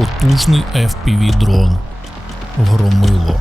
Потужний FPV дрон Громило.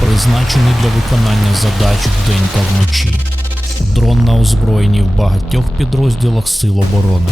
Призначений для виконання задач вдень та вночі. Дрон на озброєнні в багатьох підрозділах Сил оборони.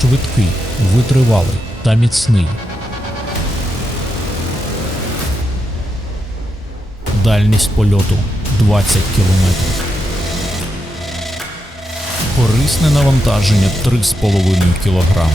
Швидкий, витривалий та міцний. Дальність польоту 20 км. Корисне навантаження 3,5 кг.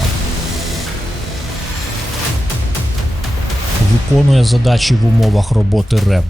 Виконує задачі в умовах роботи РЕБ.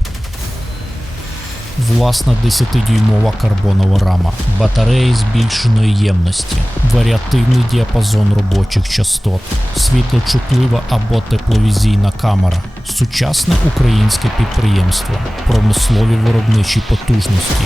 Власна 10-дюймова карбонова рама, батареї збільшеної ємності, варіативний діапазон робочих частот, світлочутлива або тепловізійна камера, сучасне українське підприємство, промислові виробничі потужності,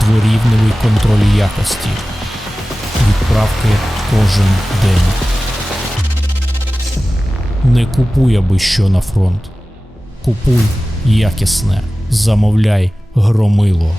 дворівневий контроль якості, відправки кожен день. Не купуй аби що на фронт. Купуй якісне, замовляй громило.